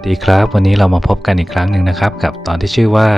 สดีครับ วันนี้เรามาพบกันอีกครั้งหนึ่งนะครับ กับตอนที่ชื่อว่า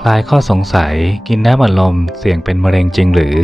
คลายข้อสงสัย กินน้ำอัดลมเสี่ยงเป็นมะเร็งจริงหรือ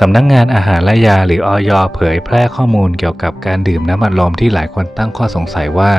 สำนักงงานอาหารและยาหรืออยเผยแพร่ข้อมูลเกี่ยวกับการดื่มน้ำอัดลมที่หลายคนตั้งข้อสงสัยว่า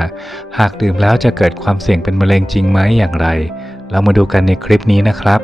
หากดื่มแล้วจะเกิดความเสี่ยงเป็นมะเร็งจริงไหมอย่างไร เรามาดูกันในคลิปนี้นะครับ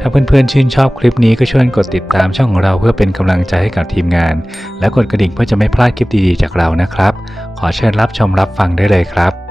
ถ้าเพื่อนๆชื่นชอบคลิปนี้ก็ช่วยกดติดตามช่องของเราเพื่อเป็นกำลังใจให้กับทีมงาน และกดกระดิ่งเพื่อจะไม่พลาดคลิปดีๆจากเรานะครับ ขอเชิญรับชมรับฟังได้เลยครับ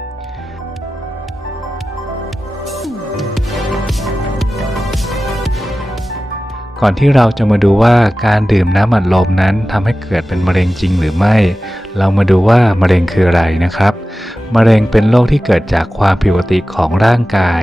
ก่อนที่เราจะมาดูว่าการดื่มน้ำอัดลมนั้นทำให้เกิดเป็นมะเร็งจริงหรือไม่ เรามาดูว่ามะเร็งคืออะไรนะครับ มะเร็งเป็นโรคที่เกิดจากความผิดปกติของร่างกาย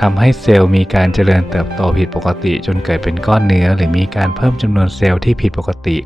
ทำให้เซลล์มีการเจริญเติบโตผิดปกติ จนเกิดเป็นก้อนเนื้อ หรือมีการเพิ่มจำนวนเซลล์ที่ผิดปกติ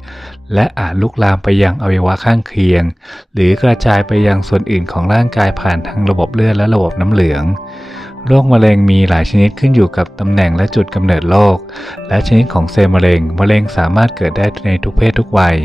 และอาจลุกลามไปยังอวัยวะข้างเคียง หรือกระจายไปยังส่วนอื่นของร่างกายผ่านทางระบบเลือดและระบบน้ำเหลือง โรคมะเร็งมีหลายชนิดขึ้นอยู่กับตำแหน่งและจุดกำเนิดโรคและชนิดของเซลล์มะเร็ง มะเร็งสามารถเกิดได้ในทุกเพศทุกวัย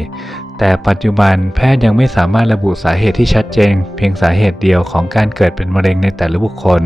แต่ปัจจุบันแพทย์ยังไม่สามารถระบุสาเหตุที่ชัดเจน เพียงสาเหตุเดียวของการเกิดเป็นมะเร็งในแต่ละบุคคล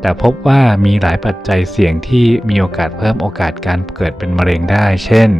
แต่พบว่ามีหลายปัจจัยเสี่ยงที่มีโอกาสเพิ่มโอกาสการเกิดเป็นมะเร็งได้ เช่น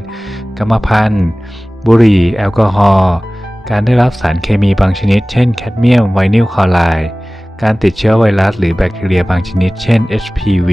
กรรมพันธุ์ บุหรี่ แอลกอฮอล์การได้รับสารเคมีบางชนิด เช่นแคดเมียมไวนิลคลอไรด์ การติดเชื้อไวรัสหรือแบคทีเรียบางชนิด เช่น HPV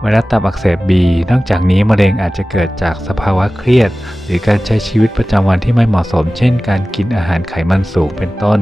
ไวรัสตับอักเสบ B นอกจากนี้มะเร็งอาจจะเกิดจากสภาวะเครียด หรือการใช้ชีวิตประจำวันที่ไม่เหมาะสม เช่น การกินอาหารไขมันสูงเป็นต้น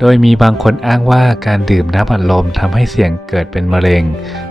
โดยมีบางคนอ้างว่าการดื่มน้ำอัดลมทำให้เสี่ยงเกิดเป็นมะเร็ง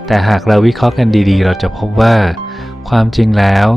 แต่หากเราวิเคราะห์กันดีๆ เราจะพบว่า ความจริงแล้ว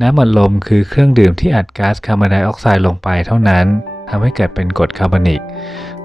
น้ำอัดลมคือเครื่องดื่มที่อัดก๊าซคาร์บอนไดออกไซด์ลงไปเท่านั้นทำให้เกิดเป็นกรดคาร์บอนิก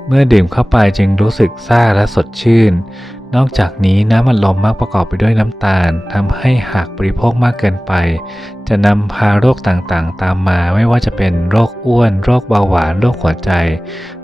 เมื่อดื่มเข้าไปจึงรู้สึกซ่าและสดชื่น นอกจากนี้น้ำอัดลมมักประกอบไปด้วยน้ำตาลทำให้หากบริโภคมากเกินไป จะนำพาโรคต่างๆ ตามมาไม่ว่าจะเป็นโรคอ้วน โรคเบาหวาน โรคหัวใจ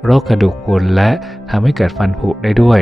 โรคกระดูกพรุนและทำให้เกิดฟันผุได้ด้วย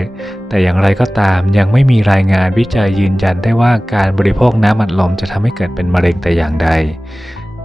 แต่อย่างไรก็ตามยังไม่มีรายงานวิจัยยืนยันได้ว่าการบริโภคน้ำอัดลมจะทำให้เกิดเป็นมะเร็งแต่อย่างใด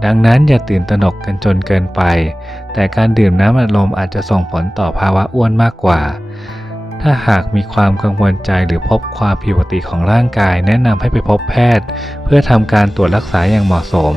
ดังนั้นอย่าตื่นตระหนกกันจนเกินไป แต่การดื่มน้ำอัดลมอาจจะส่งผลต่อภาวะอ้วนมากกว่า ถ้าหากมีความกังวลใจหรือพบความผิดปกติของร่างกาย แนะนำให้ไปพบแพทย์ เพื่อทำการตรวจรักษาอย่างเหมาะสม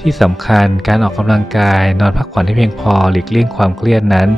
ที่สำคัญการออกกำลังกาย นอนพักผ่อนให้เพียงพอหลีกเลี่ยงความเครียดนั้น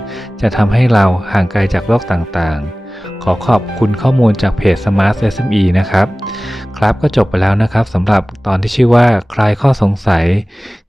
จะทำให้เราห่างไกลจากโรคต่างๆ ขอขอบคุณข้อมูลจากเพจ Smart SME นะครับ ครับก็จบไปแล้วนะครับสำหรับตอนที่ชื่อว่าคลายข้อสงสัย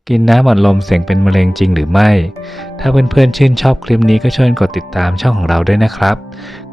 กินน้ำอัดลมเสียงเป็นมะเร็งจริงหรือไม่ ถ้าเพื่อนๆชื่นชอบคลิปนี้ก็ช่วยกดติดตามช่องของเราด้วยนะครับ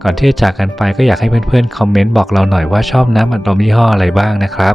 ก่อนที่จะจากกันไปก็อยากให้เพื่อนๆคอมเมนต์บอกเราหน่อยว่าชอบน้ำอัดลมยี่ห้ออะไรบ้างนะครับ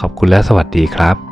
ขอบคุณและสวัสดีครับ